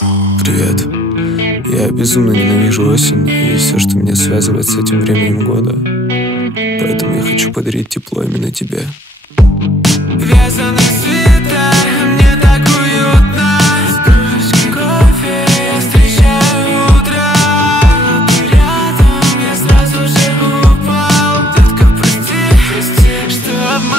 Привет. Я безумно ненавижу осень и все, что меня связывает с этим временем года. Поэтому я хочу подарить тепло именно тебе. Вязаный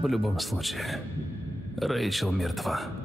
В любом случае, Рэйчел мертва.